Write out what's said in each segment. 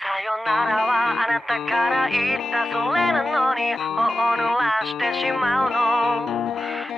さよならはあなたから言ったそれなのに頬を濡らしてしまうの。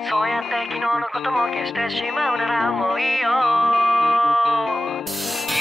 そうやって昨日のことも消してしまうならもういいよ。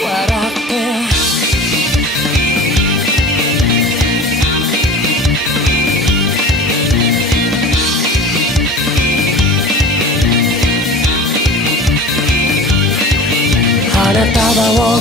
笑って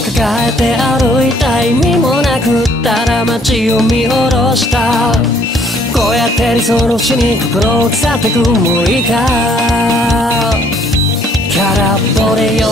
抱えて歩いた意味もなくただ街を見下ろした。こうやって理想の淵に心を伝ってくもういいか。空っぽでよ。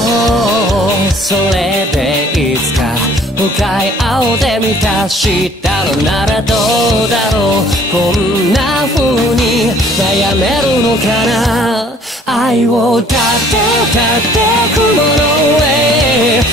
それでいつか深い青で満たしたのならどうだろう。こんな風に悩めるのかな。愛を立て立て雲の上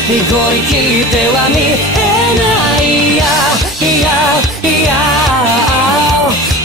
に凝り切っては見えないいやいやいや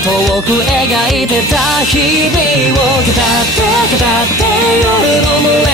遠く描いてた日々を語って語って夜の群れ。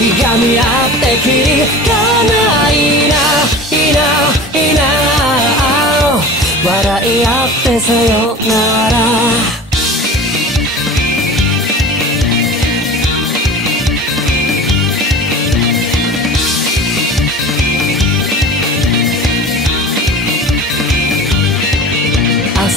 いがみ合ってきりがないないないな笑い合ってさよなら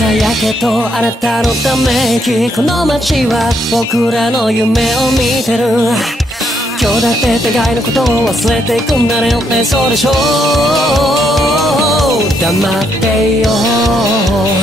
朝焼けとあなたのため息この街は僕らの夢を見てる。今日だって互いのことを忘れていくんだねね。そうでしょう。黙ってよ。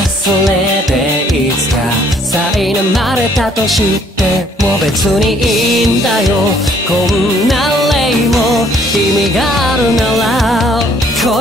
それでいつか苛まれたとしても別にいいんだよ。こんな例も意味が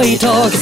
恋と飾って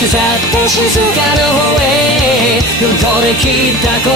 飾って静かな方へ夜で聞いた言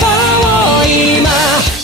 葉を今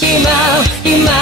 今今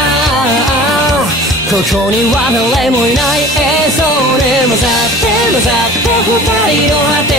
ここには誰もいない映像で混ざって混ざって二人の果て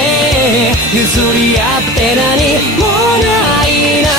譲り合って何もないな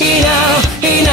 いないな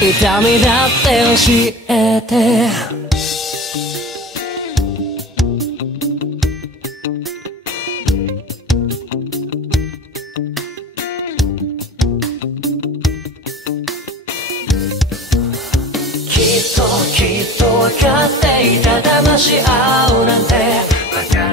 痛みだって教えて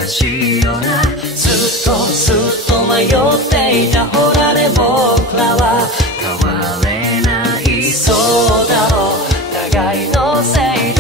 しいよな。ずっとずっと迷っていたほらね僕らは変われないそうだろう。互いのせい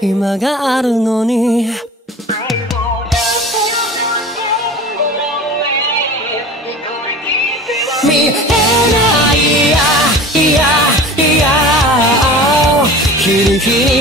で今があるのに。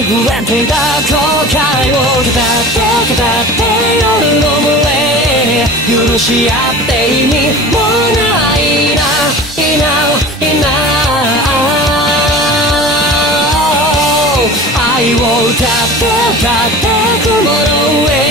不安定な後悔を語って語って夜の群れ許し合って意味もないないないな愛を歌って歌って雲の上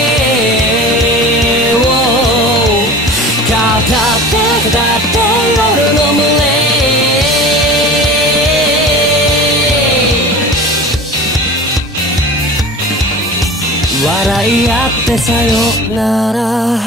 ってさよなら。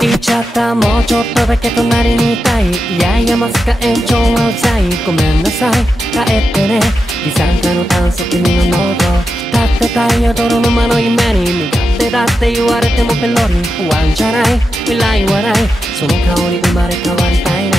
言っちゃったもうちょっとだけ隣にいたい。いやいやまさか延長はうざい。ごめんなさい。帰ってね。二酸化の炭素君の喉。立ってたいよ泥沼の夢に向かってだって言われてもペロリ不安じゃない？未来はない。その顔に生まれ変わりたいな。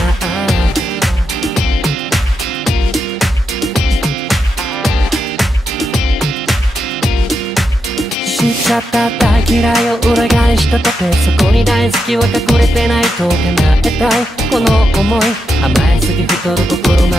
知っちゃった大嫌いを裏返したとてそこに大好きは隠れてないと叶えたい。この思い甘えすぎ太る心周り。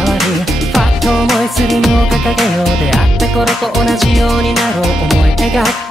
ファッと思いスリムを掲げよう出会った頃と同じようになろう。思い描く。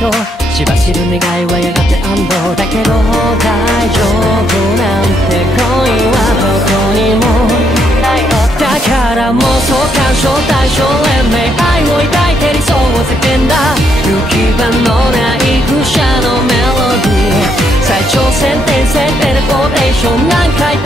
としばしる願いはやがて安堵だけど大丈夫なんて恋はどこにもないだから妄想干渉対象連盟愛を抱いて理想を叫んだ行き場のない。愚者のメロディー再挑戦転生テレポーテーション何回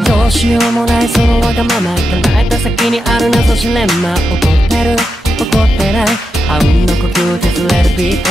どうしようもないそのわがまま叶えた先にある謎ジレンマ。怒ってる怒ってない。あうんの呼吸でずれるビート。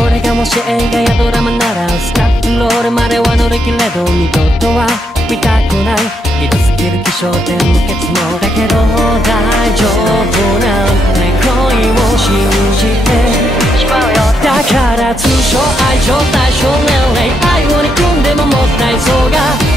これがもし映画やドラマならスタッフロールまでは乗り切れど二度とは。見たくない。ひどすぎる気象点無欠のだけど大丈夫なんて恋を信じて。しまうよ。だから通称愛情対象年齢。愛を憎んでももったいそうが。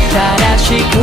正しく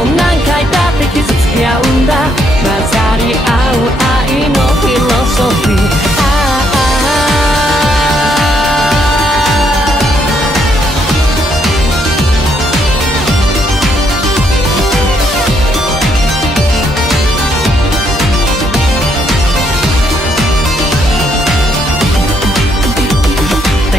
事ロ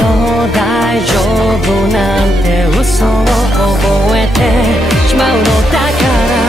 ど大丈夫なんて嘘を覚えてしまうのだから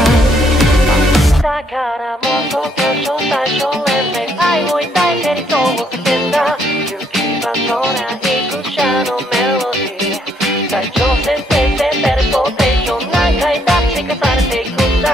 だからもう東京招待症連盟愛を抱いて理想を叫んだ行き場のない愚者のメロディー最長線生成テレポーテーション何回だって重ねていくんだ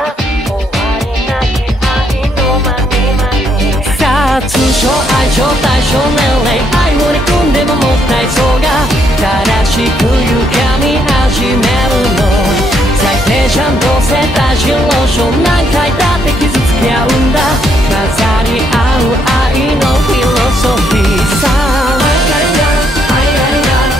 終わりなき愛のまにまにさあ通称愛情対象年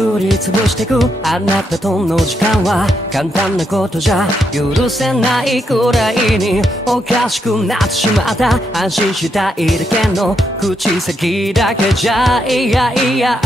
すりつぶしてくあなたとの時間は簡単なことじゃ許せないくらいにおかしくなってしまった。安心したいだけの口先だけじゃいやいや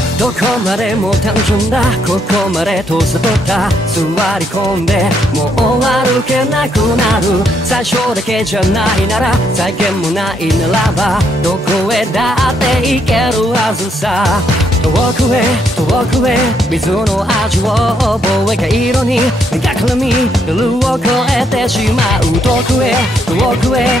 どこまでも単純だここまでと悟った座り込んでもう歩けなくなる最初だけじゃないなら再現もないならばどこへだって行けるはずさ遠くへ遠くへ水の味を覚えが色にがからみ夜を越えてしまう遠くへ遠くへ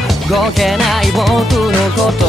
動けない僕のことを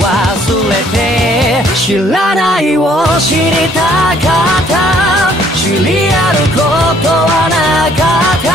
忘れて知らないを知りたかった。知り合うことはなかった。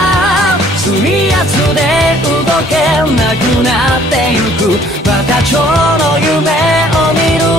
水圧で動けなくなってゆく。また今日の夢を見る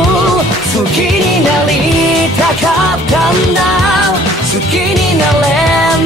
好きになりたかったんだ。好きになれ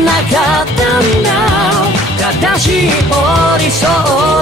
なかったんだ。正しい理想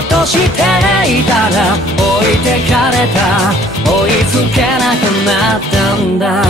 としていたら置いてかれた。追いつけなくなったんだ。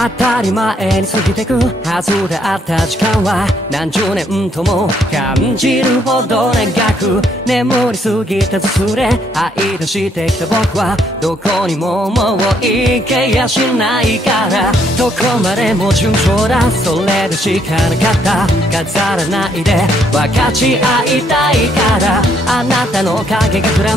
当たり前に過ぎてくはずであった時間は何十年とも感じるほど長く眠りすぎてずすれ愛としてきた僕はどこにももう行けやしない。からどこまでも順調だそれでしかなかった飾らない。で分かち合い。たい。からあなたの影がくら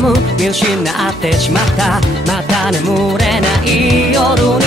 む見失ってしまったまた眠れない。夜に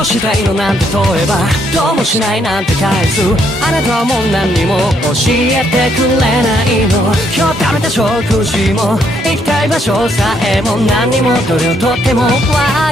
うしたいのなんて問えばどうもしないなんて返す。あなたはもう何にも教えてくれないの。今日食べた食事も行きたい場所さえも何にもどれをとってもわ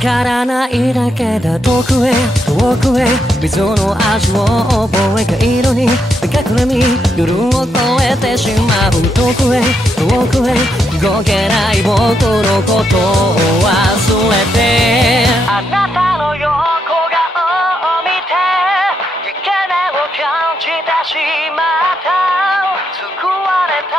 からないだけだ。遠くへ遠くへ水の味を覚えが色に隠れみ夜を越えてしまう。遠くへ遠くへ動けない僕のことを忘れて。あなたの横顔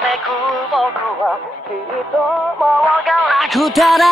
めく僕はきっともうがなくたら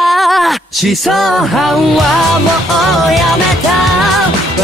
思想犯はもうやめた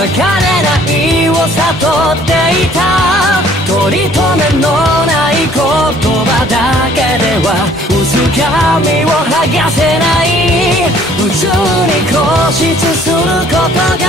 別れないを悟っていたり留めのない。言葉だけでは薄髪を剥がせない普通に固執することが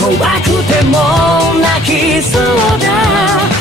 怖くても泣きそうだ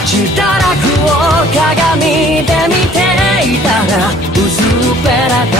しばらくを鏡で見ていたら薄っぺらだ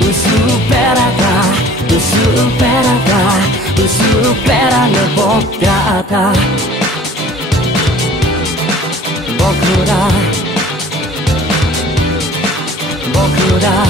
薄っぺらだ薄っぺらだ薄っぺらな僕だった僕ら。僕ら。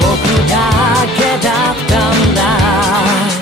僕だけだったんだ。